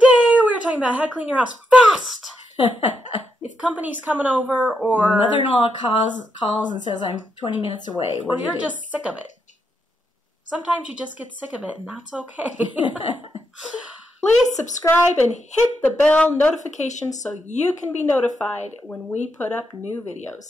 today we are talking about how to clean your house fast. if company's coming over or Mother-in-law calls calls and says I'm 20 minutes away. Or you're you just sick of it. Sometimes you just get sick of it and that's okay. Please subscribe and hit the bell notification so you can be notified when we put up new videos.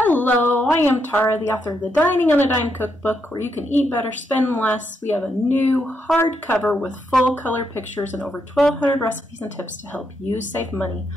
Hello, I am Tara, the author of the Dining on a Dime cookbook where you can eat better, spend less. We have a new hardcover with full color pictures and over 1,200 recipes and tips to help you save money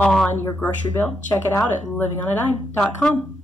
on your grocery bill. Check it out at livingonadime.com.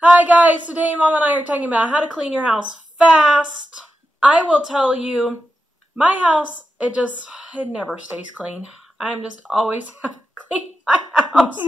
Hi guys, today Mom and I are talking about how to clean your house fast. I will tell you, my house, it just, it never stays clean. I'm just always having to clean my house.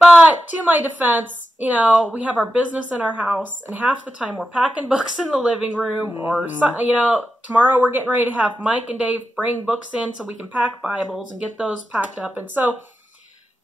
But to my defense, you know, we have our business in our house, and half the time we're packing books in the living room, or mm-hmm. some, you know, tomorrow we're getting ready to have Mike and Dave bring books in so we can pack Bibles and get those packed up. And so,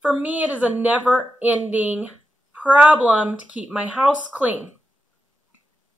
for me, it is a never-ending problem to keep my house clean.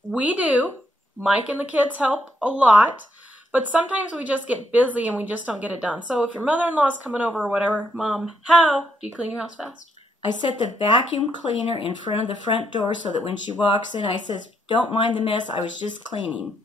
We do. Mike and the kids help a lot. But sometimes we just get busy and we just don't get it done. So if your mother-in-law is coming over or whatever, Mom, how do you clean your house fast? I set the vacuum cleaner in front of the front door so that when she walks in, I says, "Don't mind the mess. I was just cleaning."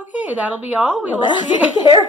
Okay, that'll be all. We Well, will see. take care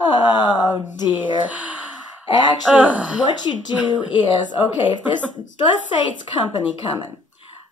oh dear. Actually, Ugh. what you do is okay. If this, let's say it's company coming,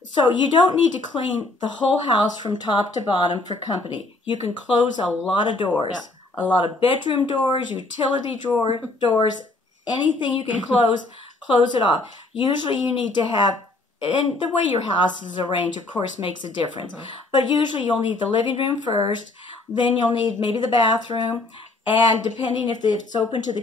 so you don't need to clean the whole house from top to bottom for company. You can close a lot of doors, a lot of bedroom doors, utility drawer doors, anything you can mm-hmm. close. close it off. Usually, you need to have. And the way your house is arranged, of course, makes a difference. Mm-hmm. But usually, you'll need the living room first. Then you'll need maybe the bathroom, and depending if it's open to the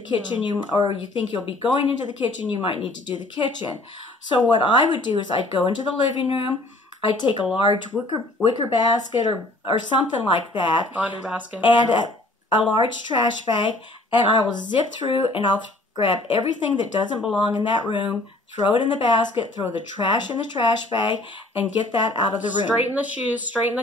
kitchen, mm-hmm. you or you think you'll be going into the kitchen, you might need to do the kitchen. So what I would do is I'd go into the living room. I'd take a large wicker wicker basket or or something like that, Laundry basket. and a, a large trash bag, and I will zip through and I'll grab everything that doesn't belong in that room, throw it in the basket, throw the trash in the trash bag, and get that out of the room. straighten the shoes, straighten the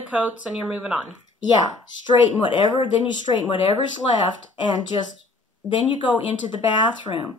coats, and you're moving on. Yeah, straighten whatever, then you straighten whatever's left and just then you go into the bathroom.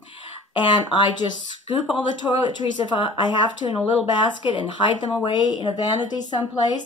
And I just scoop all the toiletries if I, I have to in a little basket and hide them away in a vanity someplace.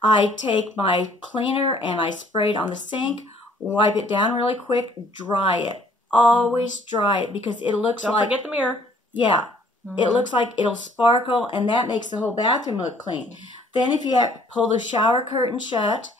I take my cleaner and I spray it on the sink, wipe it down really quick, dry it. Always dry it because it looks Don't like forget the mirror. yeah, it mm-hmm. looks like it'll sparkle, and that makes the whole bathroom look clean. Then, if you have pull the shower curtain shut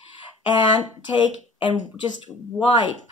and take and just wipe,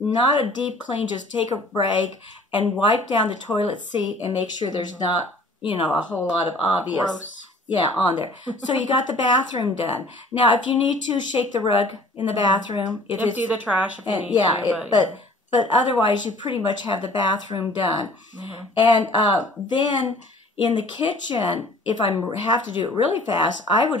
not a deep clean, just take a rag and wipe down the toilet seat and make sure there's mm-hmm. not, you know, a whole lot of obvious. Gross. Yeah, on there. So you got the bathroom done. Now, if you need to, shake the rug in the mm-hmm. bathroom. If Empty the trash if you and need yeah, to. it, but but otherwise you pretty much have the bathroom done. Mhm. And uh, then in the kitchen, if I have to do it really fast, I would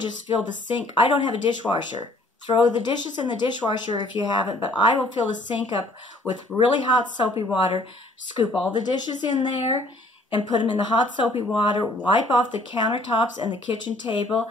just fill the sink. I don't have a dishwasher. Throw the dishes in the dishwasher if you haven't, but I will fill the sink up with really hot soapy water, scoop all the dishes in there, and put them in the hot soapy water, wipe off the countertops and the kitchen table.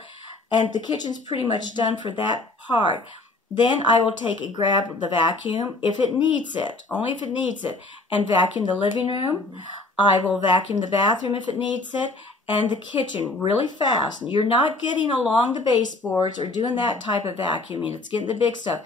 And the kitchen's pretty much done for that part. Then I will take and grab the vacuum if it needs it, only if it needs it, and vacuum the living room. I will vacuum the bathroom if it needs it, and the kitchen really fast. You're not getting along the baseboards or doing that type of vacuuming. It's getting the big stuff.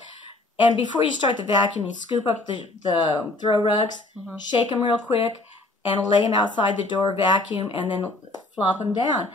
And before you start the vacuuming, scoop up the, the throw rugs, Mhm. shake them real quick, and lay them outside the door, vacuum, and then flop them down.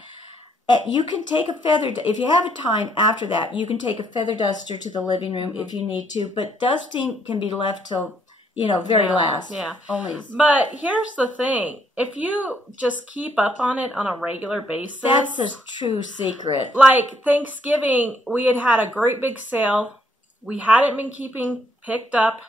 You can take a feather, if you have a time after that, you can take a feather duster to the living room if mm-hmm. you need to, but dusting can be left till, you know, very Yeah, last. yeah. Only. But here's the thing: if you just keep up on it on a regular basis, That's a true secret. like Thanksgiving, we had had a great big sale. We hadn't been keeping picked up.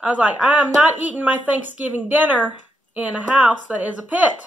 I was like, I am not eating my Thanksgiving dinner in a house that is a pit.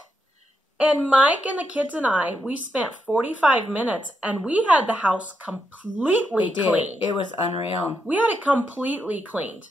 And Mike and the kids and I, we spent 45 minutes and we had the house completely cleaned. It was unreal. we had it completely cleaned.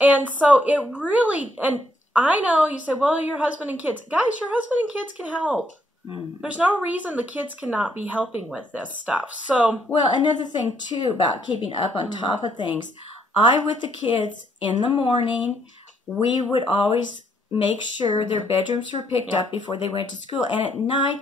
And so it really, and I know you say, well, your husband and kids. Guys, your husband and kids can help. Mm. There's no reason the kids cannot be helping with this stuff. So, Well, another thing too about keeping up on Mhm. top of things, I with the kids in the morning, we would always make sure their bedrooms were picked Mm-hmm. Yeah. up before they went to school. And at night,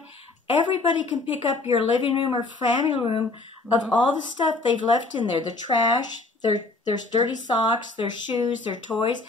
everybody can pick up your living room or family room of Mhm. all the stuff they've left in there, the trash, their there's dirty socks, their shoes, their toys.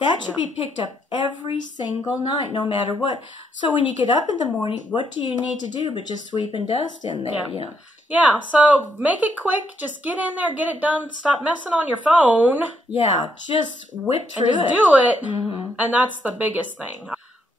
That should Yeah. be picked up every single night, no matter what. So when you get up in the morning, what do you need to do but just sweep and dust in there, Yeah. you know? yeah, so make it quick. Just get in there, get it done. Stop messing on your phone Yeah, just whip and through just it. do it. hmm And that's the biggest thing.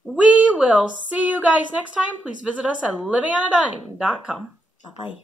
We will see you guys next time. Please visit us at livingonadime.com. Bye bye.